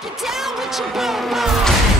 Get down with your boom boom.